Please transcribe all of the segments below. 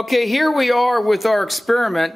Okay, here we are with our experiment.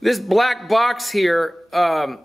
This black box here um,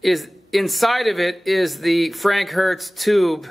is inside of it is the Franck Hertz tube,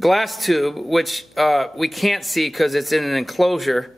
glass tube, which uh, we can't see because it's in an enclosure.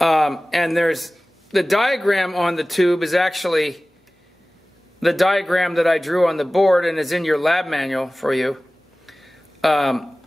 Um, and there's the diagram on the tube is actually the diagram that I drew on the board and is in your lab manual for you. Um,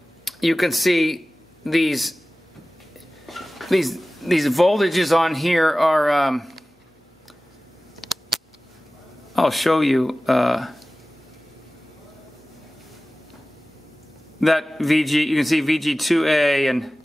you can see these these these voltages on here are um, I'll show you uh, that VG you can see VG2A and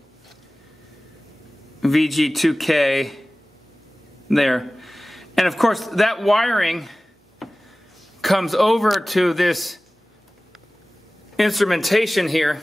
VG2K there. And of course that wiring comes over to this instrumentation here.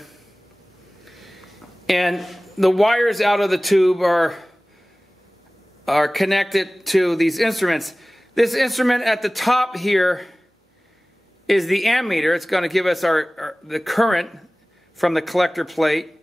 And the wires out of the tube are are connected to these instruments. This instrument at the top here is the ammeter. It's going to give us our, our, the current from the collector plate.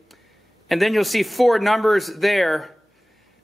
And then you'll see four numbers there.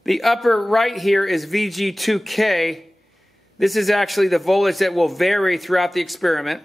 The upper right here is VG2K. This is actually the voltage that will vary throughout the experiment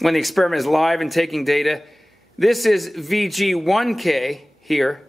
when the experiment is live and taking data. This is VG1K here,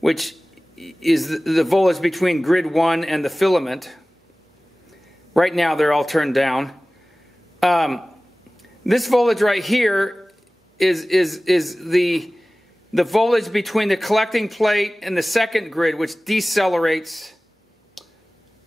which is the voltage between grid 1 and the filament. Right now they're all turned down. Um, this voltage right here is, is, is the, the voltage between the collecting plate and the second grid, which decelerates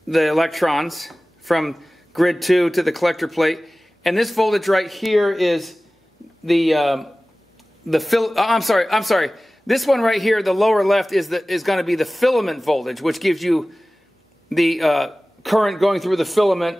the electrons from grid 2 to the collector plate. And this voltage right here is the, um, the fil uh, I'm sorry, I'm sorry. This one right here, the lower left, is, the, is going to be the filament voltage, which gives you the uh, current going through the filament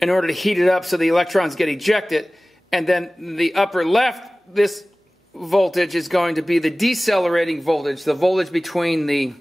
in order to heat it up so the electrons get ejected. And then the upper left, this voltage is going to be the decelerating voltage, the voltage between the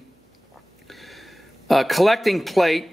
uh, collecting plate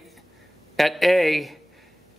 at A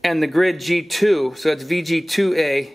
and the grid G2, so it's VG2A,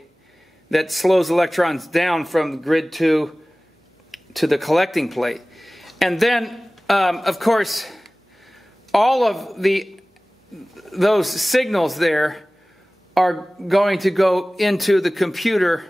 that slows electrons down from grid 2 to the collecting plate. And then, um, of course, all of the those signals there are going to go into the computer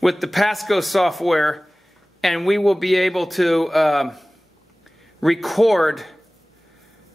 with the Pasco software, and we will be able to um, record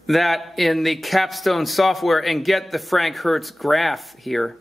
that in the Capstone software and get the Franck Hertz graph here,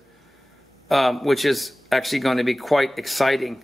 um, which is actually going to be quite exciting.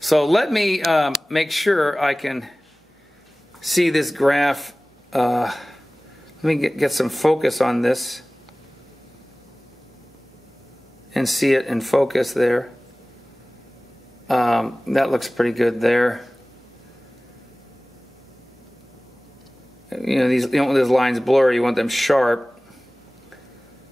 So let me um, make sure I can see this graph. Uh, let me get, get some focus on this and see it in focus there. Um, that looks pretty good there. You know, these you don't want those lines blurry, you want them sharp.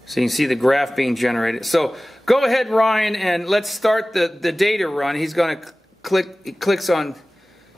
So you can see the graph being generated. So go ahead, Ryan, and let's start the, the data run. He's going to click, he clicks on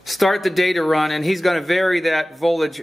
start the data run, and he's going to vary that voltage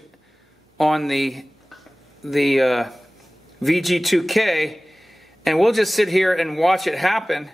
on the, the uh, VG2K, and we'll just sit here and watch it happen.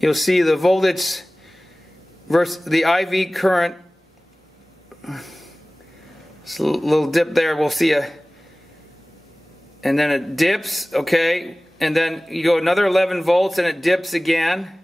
You'll see the voltage versus the IV current. It's a little dip there. We'll see a and then it dips, okay, and then you go another 11 volts and it dips again.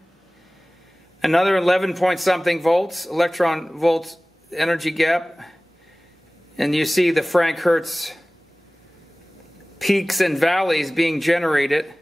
Another 11 point something volts, electron volts energy gap. And you see the Franck Hertz peaks and valleys being generated.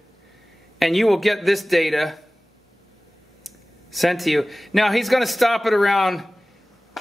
And you will get this data sent to you. Now he's going to stop at around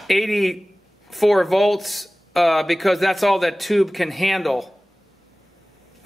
84 volts uh, because that's all that tube can handle.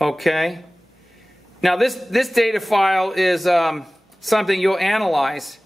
Okay. Now this, this data file is um, something you'll analyze.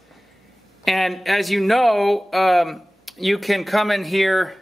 And as you know, um, you can come in here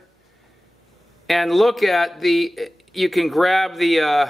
and look at the, you can grab the, uh,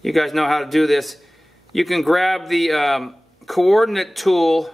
you guys know how to do this. You can grab the um, coordinate tool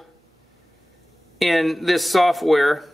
in this software.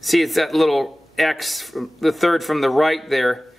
See, it's that little X, the third from the right there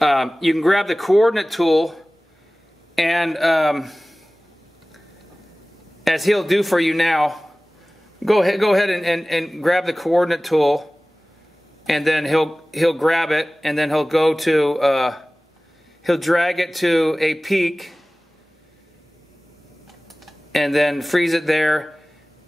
um, you can grab the coordinate tool and um, as he'll do for you now, go ahead, go ahead and, and, and grab the coordinate tool, and then he'll he'll grab it, and then he'll go to uh, he'll drag it to a peak, and then freeze it there,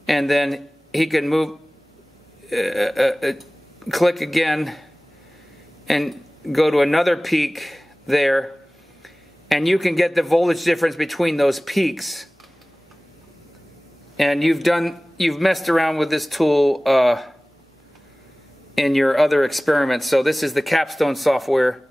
and then he can move, uh, uh, uh click again, and go to another peak there, and you can get the voltage difference between those peaks and you've done you've messed around with this tool uh, in your other experiments. So this is the capstone software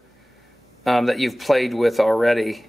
um, that you've played with already.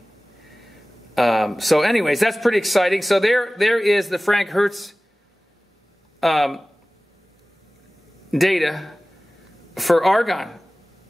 Um, so, anyways, that's pretty exciting. So there there is the Franck Hertz um, data for argon,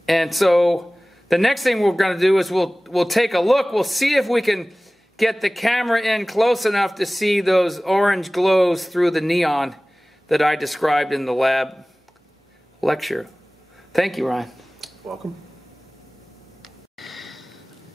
and so the next thing we're going to do is we'll we'll take a look. We'll see if we can get the camera in close enough to see those orange glows through the neon that I described in the lab lecture. Thank you, Ryan. Welcome.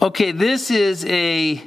Okay, this is a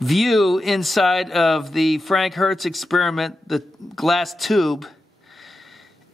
view inside of the Franck Hertz experiment, the glass tube.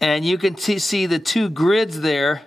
And you can see the two grids there.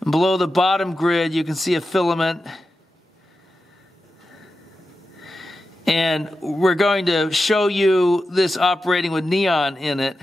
And below the bottom grid, you can see a filament And we're going to show you this operating with neon in it.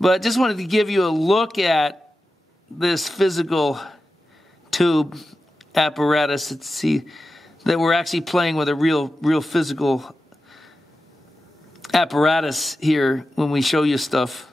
But just wanted to give you a look at this physical tube apparatus to see that we're actually playing with a real, real physical apparatus here when we show you stuff.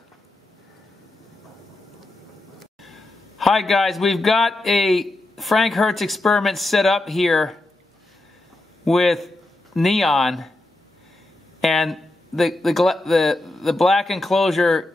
Hi guys, we've got a Franck Hertz experiment set up here with neon, and the the the the black enclosure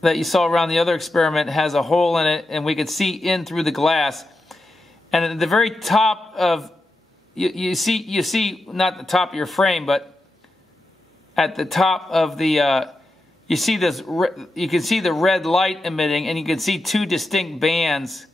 that you saw around the other experiment has a hole in it, and we could see in through the glass. And at the very top of you, you see you see not the top of your frame, but at the top of the uh, you see this you can see the red light emitting, and you can see two distinct bands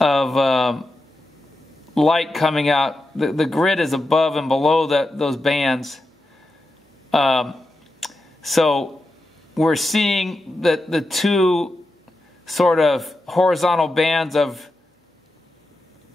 of um, light coming out. The, the grid is above and below that those bands. Um, so we're seeing the, the two sort of horizontal bands of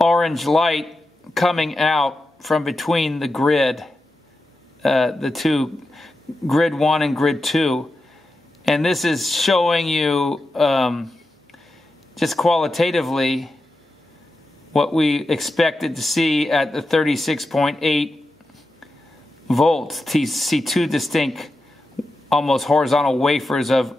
orange light coming out from between the grid, uh, the two, grid one and grid two. And this is showing you um, just qualitatively what we expected to see at the 36.8 volts to see two distinct, almost horizontal wafers of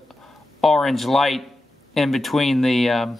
orange light in between the um,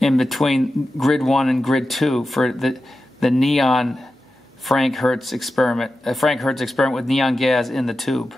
in between grid one and grid two for the the neon Franck Hertz experiment, a Franck Hertz experiment with neon gas in the tube.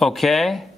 Okay.